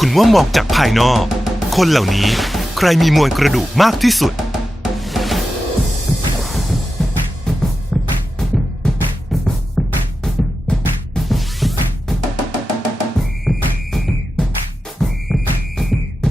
คุณว่ามองจากภายนอก คนเหล่านี้ใครมีมวลกระดูกมากที่สุด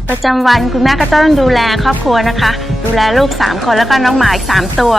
ประจำวันคุณแม่ก็ต้องดูแลครอบครัวนะคะ ดูแลลูก 3 คนแล้วก็น้องหมาอีก 3 ตัว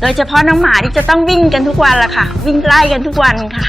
โดยเฉพาะน้องหมาที่จะต้องวิ่งกันทุกวันละค่ะ วิ่งไล่กันทุกวันค่ะ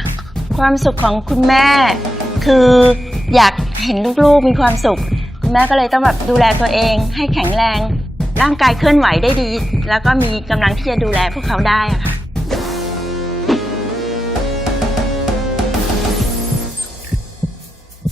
ความสุขของคุณแม่คือ อยากเห็นลูกๆมีความสุข คุณแม่ก็เลยต้องแบบดูแลตัวเอง ให้แข็งแรง ร่างกายเคลื่อนไหวได้ดี แล้วก็มีกำลังที่จะดูแลพวกเขาได้อะค่ะ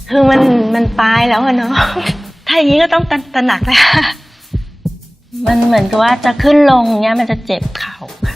คือมันมันตายแล้วอะเนาะ ถ้าอย่างนี้ก็ต้องตระตระหนักแล้วมันเหมือนกับว่าจะขึ้นลงเนี้ยมันจะเจ็บเข่าค่ะ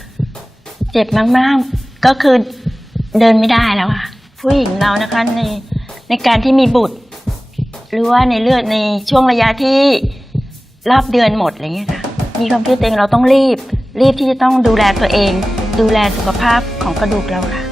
เจ็บมากๆ ก็คือเดินไม่ได้แล้วค่ะ ผู้หญิงเรานะคะใน ในการที่มีบุตร หรือว่าในเลือดในช่วงระยะที่รอบเดือนหมดอะไรเงี้ยค่ะมีความคิดตัวเองเราต้องรีบ รีบที่จะต้องดูแลตัวเอง ดูแลสุขภาพของกระดูกเราค่ะ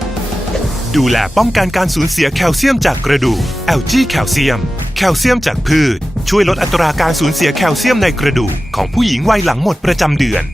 ดูแลป้องกันการสูญเสียแคลเซียมจากกระดูก LG แคลเซียม แคลเซียมจากพืช ช่วยลดอัตราการสูญเสียแคลเซียมในกระดูก ของผู้หญิงวัยหลังหมดประจำเดือน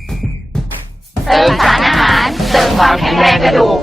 เติมสารอาหาร เสริมความแข็งแรงกระดูก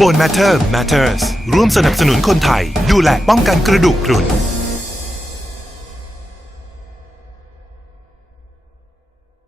Bone Matter Matters ร่วมสนับสนุนคนไทย ดูแลป้องกันกระดูกพรุน